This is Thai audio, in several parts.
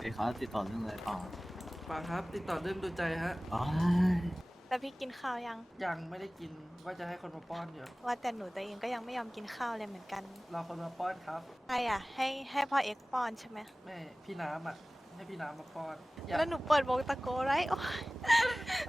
เอ้ยเขาติดต่อเรื่องอะไรเปล่าป่าครับติดต่อเรื่องดูใจฮะอ้ายแล้วพี่กินข้าวยัง ยังไม่ได้กินว่าจะให้คนมาป้อนอยู่ว่าแต่หนูตัวเองก็ยังไม่ยอมกินข้าวเลยเหมือนกันรอคนมาป้อนครับใครอะ ให้ให้พ่อเอ็กซ์ป้อนใช่ไหมแม่พี่น้ำอะให้พี่น้ำมาป้อนอยากแล้วหนูเปิดวงตะโกไรโอ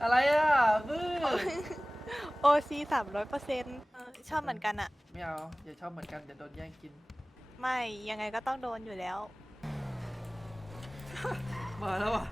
อะไรอะบื้อโอซีสามร้อยเปอร์เซ็นต์ชอบเหมือนกันอะ ไม่เอาอย่าชอบเหมือนกันเดี๋ยวโดนแย่งกิน ไม่ยังไงก็ต้องโดนอยู่แล้ว มาแล้วอะ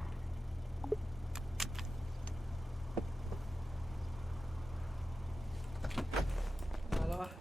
มาแล้วอะ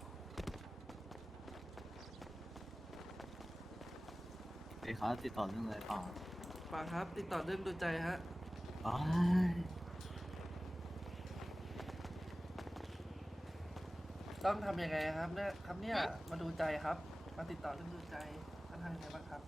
เอ้ยเขาติดต่อเรื่องอะไรเปล่าป่าครับ ติดต่อเรื่องดูใจฮะ อ้ายต้องทำยังไงครับเนี่ยครับเนี่ยมาดูใจครับ มาติดต่อเรื่องดูใจต้องทำยังไงบ้างครับ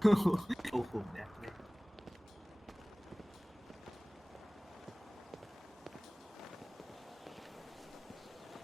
โอ้โหเนี่ยเลย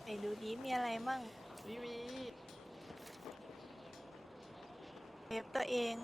ไหนดูดีมีอะไรมั่งวิวีเอฟตัวเอง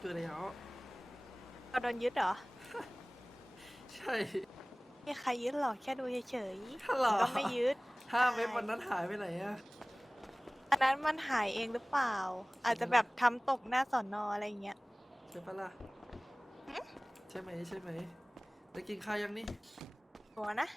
คือแล้วเราโดนยึดเหรอ ใช่ไม่ใครยึดหรอกแค่ดูเฉยฮัลๆโหลก็ไม่ยึดห้าเว็บวันนั้นหายไปไหนอะ อันนั้นมันหายเองหรือเปล่า อาจจะแบบทำตกหน้าสอนออะไรอย่างเงี้ย ใช่ปะล่ะใช่ไหมใช่ไหมได้กินข้าวยังนี่ตัวนะ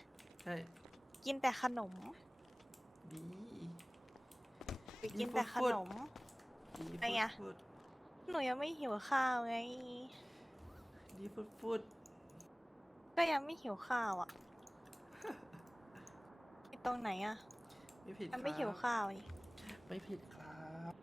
ใช่กินแต่ขนมดี ไปกินแต่ขนม ดีไงอะพูดหนูยังไม่หิวข้าวไงดีพูดพูดก็ยังไม่หิวข้าวอะ ไอ้ตรงไหนอะไม่ผิดมันไม่ครับหิวข้าวนี่ ไม่ผิดครับ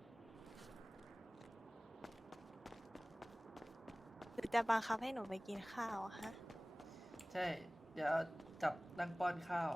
หรือจะบังคับให้หนูไปกินข้าวอะฮะ ใช่ เดี๋ยวจับนั่งป้อนข้าว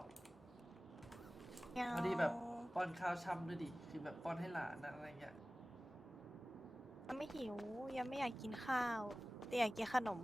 ไม่เอาพอดีแบบป้อนข้าวช่ำด้วยดิคือแบบป้อนให้หลานนะอะไรเงี้ยยังไม่หิวยังไม่อยากกินข้าว แต่อยากกินขนม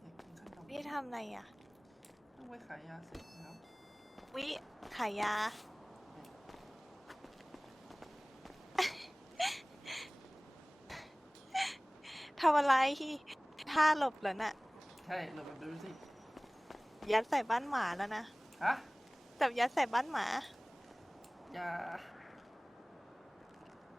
อยากกินขนมพี่ทำอะไรอะเพิ่ งไปขายยาเสร็จครับ วิขายยา ทำอะไรท่าหลบเหรอน่ะ ใช่เราไปดูสิยัดใส่บ้านหมาแล้วนะฮะจับยัดใส่บ้านหมา ยา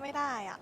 ไม่ได้อะ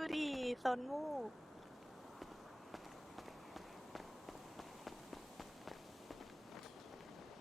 ดูดิซนมูก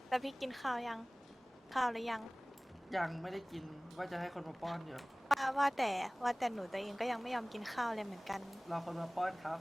แล้วพี่กินข้าวยัง ข้าวหรือยัง ยังไม่ได้กินว่าจะให้คนมาป้อนอยู่ว่าว่าแต่ว่าแต่หนูตัวเองก็ยังไม่ยอมกินข้าวเลยเหมือนกันรอคนมาป้อนครับ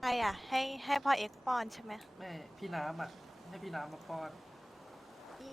ใครอะ ให้ให้พ่อเอ็กซ์ป้อนใช่ไหมแม่พี่น้ำอะ ให้พี่น้ำมาป้อน อี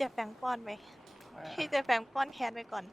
จะแฝงป้อนไหม ว่าพี่จะแฝงป้อนแคนไปก่อน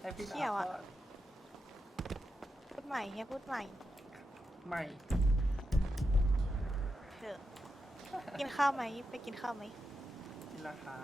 ให้พี่เขี่ยวน้ำอะป้อนพูดใหม่ให้พูดใหม่ใหม่เถอะกินข้าวไหมไปกินข้าวไหมกินราคา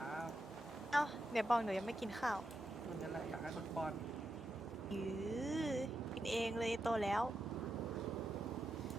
เอ้าเดี๋ยวบอกหนูยังไม่กินข้าวตัวนี้แหละอยากให้คนป้อนยือกินเองเลยโตแล้ว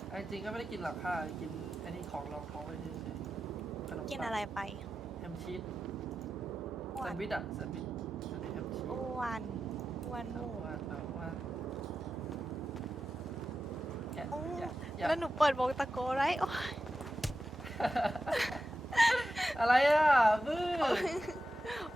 ไอ้จริงก็ไม่ได้กินหรอกค่ะกินอันนี้ของรองท้องไว้เฉยๆขนมปัง กินอะไรไปแฮมชีสอ้วแซนนด์วิชอะแซนด์วิชแซนด์วิชแฮมชีสอ้วนอ้วนหเอามูว่าเอาว่าอย่าโอ้อย่าอย่า แล้วหนูเปิดวงตะโกไรโอ้ยอะไรอะบื้อ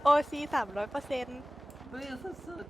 โอซีสามร้อยเปอร์เซ็นต์บื้อสุด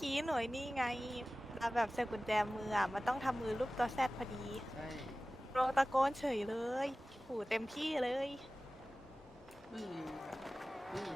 กี้หน่วยนี่ไงเวลาแบบใส่กุญแจมืออะ มันต้องทำมือรูปตัวแซดพอดี ๆใช่ โรตะโกนเฉยเลยหูเต็มที่เลยบื้อบื้อ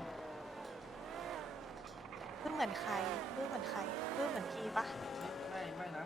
คือเหมือนใครคือเหมือนใครคือเหมือนพี่ปะไม่ไม่ ไม่นะ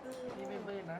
คือนี่ไม่บื้อนะ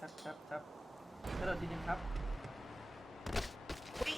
จับจับจับกระโดดทีนึงครับ อุ๊ย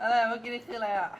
อะไรเมื่อกี้นี่คืออะไรอะ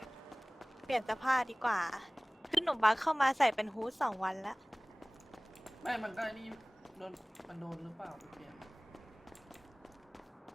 เปลี่ยนเสื้อผ้าดีกว่าคือหนุ่มบักเข้ามาใส่เป็นฮูดสองวันแล้ว ไม่มันก็ไอ้นี่โดนมันโดนหรือเปล่าเปลี่ยน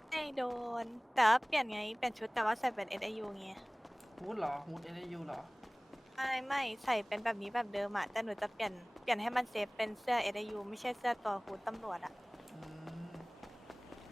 ไม่โดน แต่ว่าเปลี่ยนไง เปลี่ยนชุดแต่ว่าใส่เป็น SIU ไงฮูดเหรอฮูดเอ็นยูเหรอ ไม่ไม่ใส่เป็นแบบนี้แบบเดิมอะแต่หนูจะเปลี่ยนเปลี่ยนให้มันเซฟเป็นเสื้อ SIU ไม่ใช่เสื้อตัวฮูดตำรวจอะอืม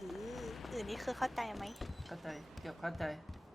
อืออือนี่คือเข้าใจไหมเข้าใจ เกือบเข้าใจ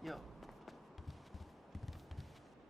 โยอ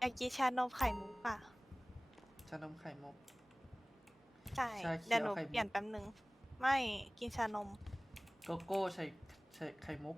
ยากกินชานมไข่มุกอะชานมไข่มุก ใช่ ชาเขียวเดี๋ยวหนูไข่มุก เปลี่ยนแป๊บนึง ไม่กินชานม โกโก้ใส่ใส่ไข่มุก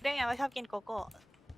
เรื่องไงว่าชอบกินโกโก้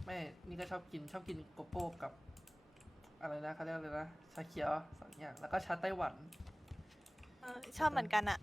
แม่ นี่ก็ชอบกินชอบกินโกโก้กับ อะไรนะเขาเรียกอะไรนะ ชาเขียวสองอย่าง แล้วก็ชาไต้หวัน เออชอบเหมือนกันอะ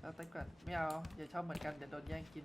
ชาไต้หวันไม่เอาอย่าชอบเหมือนกันเดี๋ยวโดนแย่งกิน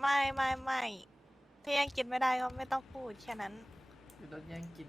ไม่ไม่ไม่ถ้ายังกินไม่ได้ก็ไม่ต้องพูดแค่นั้น เดี๋ยวโดนแย่งกิน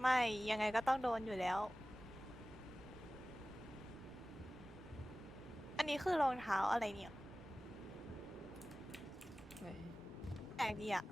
ไม่ยังไงก็ต้องโดนอยู่แล้ว อันนี้คือรองเท้าอะไรเนี่ยไหนแปลกดีอะ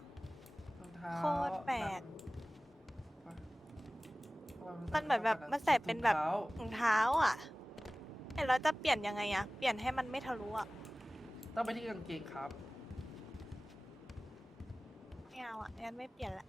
รองเท้าโคตรแปลกวะว่ามันเหมือนแบบมันใส่เป็นแบบ ถุงท้ารองเท้าอะเห็นแล้วจะเปลี่ยนยังไงอะเปลี่ยนให้มันไม่ทะลุอะต้องไปที่กางเกงครับ ไม่เอาอะงั้นไม่เปลี่ยนละ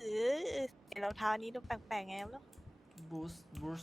เออเห็นรองเท้าอันนี้ดูแปลกๆไงไม่รู้บูสบูส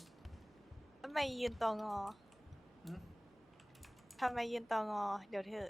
ทำไมยืนตัวงอทำไมยืนตัวงอ เดี๋ยวเธอะ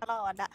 ตลอดอะ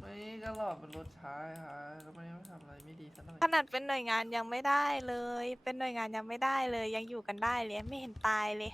ไม่ก็หลอดมันรถช้าค่ะก็ไม่ได้ทำอะไรไม่ดีสักหน่อยขนาดเป็นหน่วยงานยังไม่ได้เลย เป็นหน่วยงานยังไม่ได้เลย ยังอยู่กันได้เลย ไม่เห็นตายเลย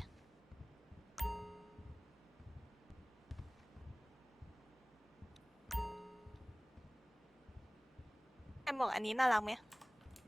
หมวกอันนี้น่ารักไหม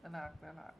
น่ารักน่ารัก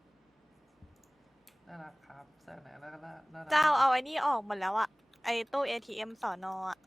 น่ารักครับใส่ไหนแล้วก็น่าน่ารักเจ้าเอาไอ้นี่ออกหมดแล้วอะไอตู้ ATM สอนอะ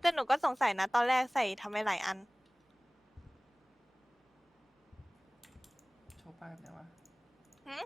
แต่หนูก็สงสัยนะ ตอนแรกใส่ทำไมหลายอัน โชว์ป้ายไหนวะหืม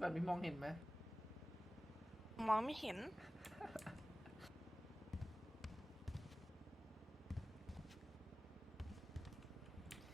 แบบนี้มองเห็นไหมมองไม่เห็น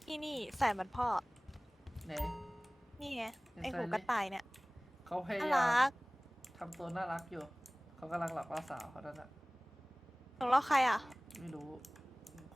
นี่นี่ใส่เหมันพ่อ ไหนนี่ไงเห็นไอใส่หูเลยกระต่ายเนี่ยเขาพยาน่ายามรักทำตัวน่ารักอยู่ เขากำลังหลับล่าสาวเขานั่นน่ะหนูล้อใครอะ ไม่รู้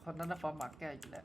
คนนั้นน่ะฟอร์มหมากแก่อยู่แหละ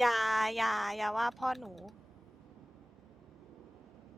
อย่าอย่าอย่าว่าพ่อหนู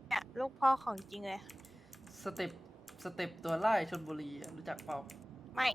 เนี่ยลูกพ่อของจริงเลย สเต็ปสเต็ปตัวไล่ชนบุรีอะรู้จักเปล่าไม่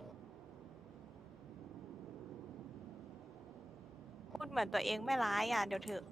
พูดเหมือนตัวเองไม่ร้ายอะ เดี๋ยวเถอะ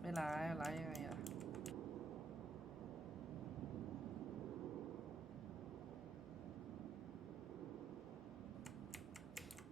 ไม่ร้ายร้ายยังไงอะ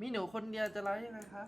มีหนูคนเดียวจะร้ายยังไงคะ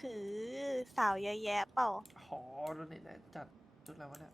คือสาวเยอะแยะเปล่าหอโดนเน็ตแหละจัดจุดอะไรวะเนี่ย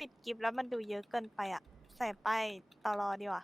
ปิดกิฟแล้วมันดูเยอะเกินไปอะใส่ป้ายตลอดีกว่า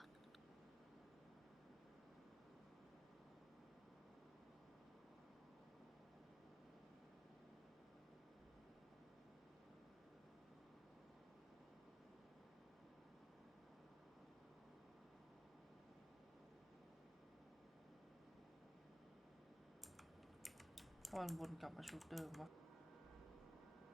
ถ้ามันวนกลับมาชุดเดิมวะ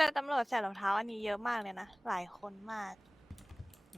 แต่ตำรวจใส่รองเท้าอันนี้เยอะมากเลยนะ หลายคนมาก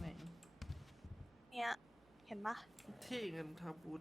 ไหนเนี่ย เห็นปะที่เงินทาบูธ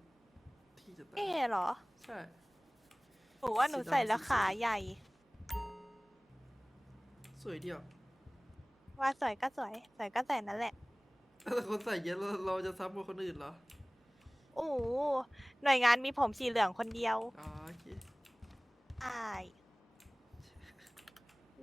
ที่จะตายเอ๊ะเหรอใช่ หนูว่าหนูสีดำใส่แล้วสีขาสวยใหญ่ สวยเดียวว่าสวยก็สวย สวยก็ใส่นั่นแหละ แต่คนใส่เยอะเราเราจะซ้ำกว่าคนอื่นเหรอโอ้โหหน่วยงานมีผมสีเหลืองคนเดียวอ๋อโอเค อาย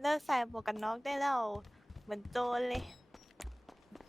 เลิกใส่หมวกกันน็อกได้แล้ว เหมือนโจรเลย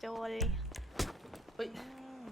โจรเลยเฮ้ย อืม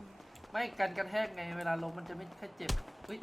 ไม่กันกระแทกไงเวลาลงมันจะไม่แค่เจ็บเฮ้ย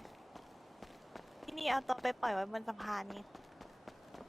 ที่นี่เอาตัวไปปล่อยไว้บนสะพานนี่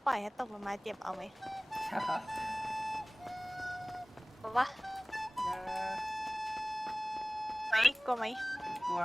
ปล่อยให้ตกลงมาเจ็บเอาไหมอย่ากลัวปะอย่าไหมกลัวไหมกลัว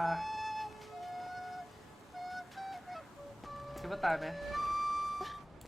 คิดว่าตายไหม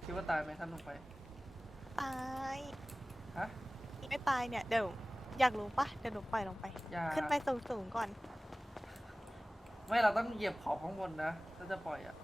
คิดว่าตายไหมท่านลงไป ตายฮะ ไม่ตายเนี่ยเดี๋ยวอยากรู้ปะเดี๋ยวหนูปล่อยลงไป อย่าขึ้นไปสูงๆก่อน ไม่เราต้องเหยียบขอบข้างบนนะถ้าจะปล่อยอะ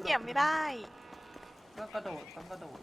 เหยียบไม่ได้ ต้องกระโดดต้องกระโดด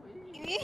อุ๊ยนี่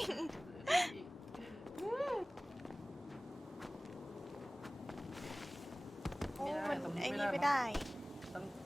โอ้ไม่ได้มันตรงไอ้นี้นี่ไม่ไม่ได้ได้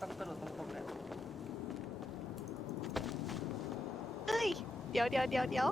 ต้องต้องกระโดดตรงๆเลยเอ้ย เดี๋ยวเดี๋ยวเดี๋ยวเดี๋ยว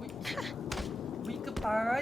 วิวิเกือบตาย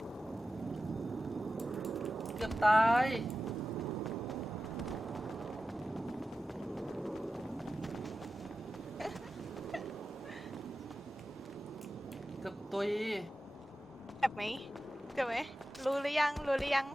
เกือบตาย เกือบตุย เจ็บไหมเจ็บไหมรู้หรือยัง รู้หรือยัง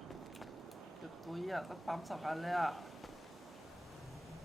เกือบตุยอะต้องปั๊มสองอันเลยอะ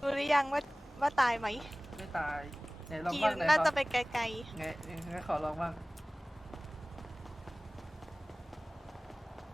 รู้หรือยังว่าว่าตายไหมไม่ตายไหนลองกีบ้างไหนน่าขอจะไปไกลไงงั้นขอลองบ้าง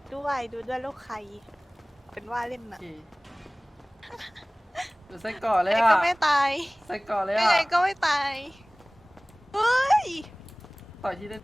ๆด้วยดูด้วยลูกใคร เป็นว่าเล่นโอน่ะเคดูไส้ก่อนเลยยังไงอะก็ไม่ตายไส้ก่อนเลยยังอะไงก็ไม่ตายเฮ้ยต่อยที่ได้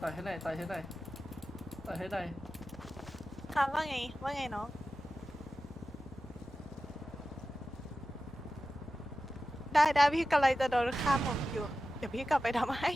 ต่อยให้หน่อยต่อยให้หน่อยต่อยให้หน่อยค่ะว่าไงว่าไงน้อง ได้ได้พี่กำลังจะโดนฆ่าผมอยู่ เดี๋ยวพี่กลับไปทำให้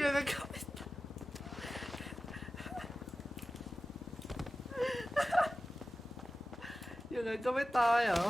ยังไงก็ไม่ตายยังไงก็ไม่ตายเหรอ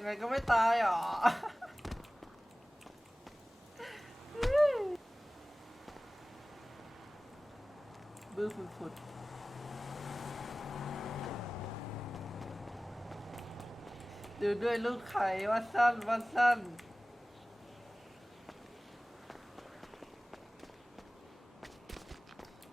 ยังไงก็ไม่ตายเหรอ บื้อฝุดๆดูด้วยลูกไข่ว่าสั้นว่าสั้น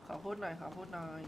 ขอพูดหน่อยขอพูดหน่อย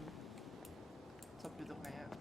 ศพอยู่ตรงไหนอะ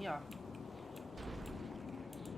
นี่เหรอ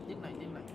ดิ้นหน่อยดิ้นหน่อย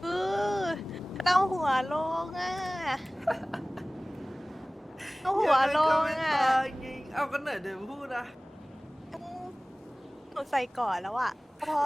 เออเอาหัวลงอะเอาหัวลงยังไงก็ไม่อะตายจริงเอากันหน่อยเดี๋ยวพูดนะอืมหนูใส่เก่อนแล้วอะพ่อ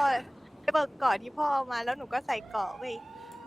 ไปเบิกก่อนที่พ่อมาแล้วหนูก็ใส่เกาะเว้ย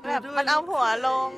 แบบดูด้วยมันเอาหัวลง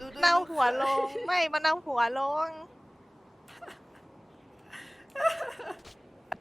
ดูด้วยมันเอาหัวลง ไม่มันเอาหัวลง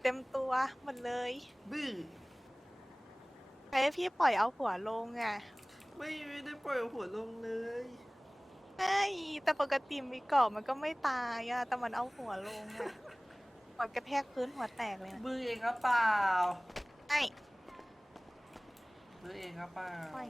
เต็มตัวหมดเลยบื้อใครให้พี่ปล่อยเอาหัวลงอะไม่ไม่ได้ปล่อยหัวลงเลยใช่แต่ปกติมีเกาะมันก็ไม่ตายอะแต่มันเอาหัวลงอะมันกระแทกพื้นหัวแตกเลยนะบื้อเองครับเปล่าไอ้บื้อเองครับเปล่า ไม่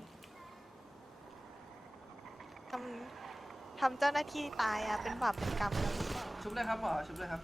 ทำทำเจ้าหน้าที่ตายอะเป็นบาปเป็นกรรมเลยชุบเลยครับหมอชุบเลยครับ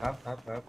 ครับครับครับ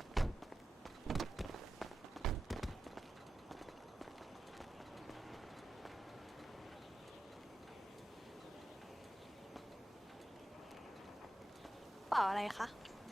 เปล่าอะไรคะ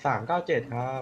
สามเก้าเจ็ดครับ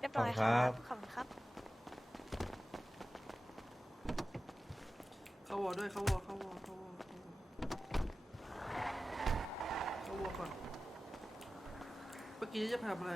เรียบร้อยขอบคุณครับขอบคุณครับเข้าว อด้วยเข้าวอเข้าวอเข้าวอเข้าวอก่อนเมื่อกี้จะทำอะไร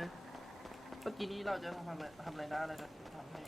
เมื่อกี้นี้เราจะทำอะไรทำอะไรนะอะไรจะทำให้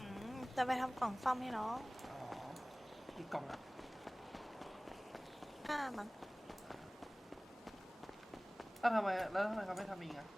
อืมจะไปทำกล่องซ่อมให้น้องอ๋ออีกกล่องอะห้ามั้งแล้วทำไมแล้วทำไมเขาไม่ทำเองอะ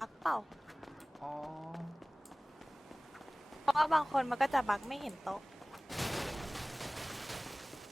บักเปล่า อ๋อ เพราะว่าบางคนมันก็จะบักไม่เห็นโต๊ะ